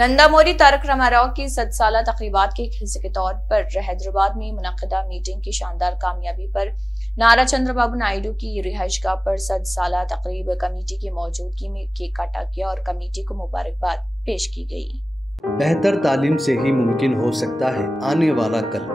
नंदा मोरी तारक रामाराव की सद साल तकरीबा के हिस्से के तौर पर हैदराबाद में मुनदा मीटिंग की शानदार कामयाबी पर नारा चंद्रबाबू नायडू की रिहाइश गाह पर सद साल तकरीब कमेटी की मौजूदगी में केक काटा गया और कमेटी को मुबारकबाद पेश की गई। बेहतर तालीम से ही मुमकिन हो सकता है आने वाला कल।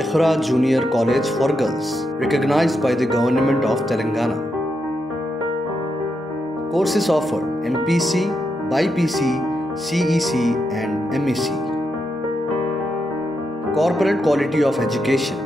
Iqra junior college for girls recognized by the government of Telangana courses offered MPC, BIPC, CEC and MEC. Corporate quality of education.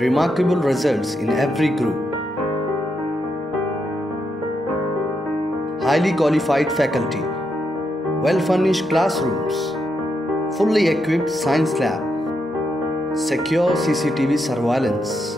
Remarkable results in every group. Highly qualified faculty. Well furnished classrooms. Fully equipped science lab. Secure CCTV surveillance.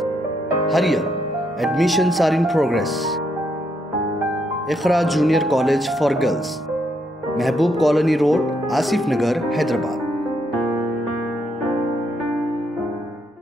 Hurry up, admissions are in progress. Ikhra Junior College for Girls Mahboob colony road Asif Nagar Hyderabad.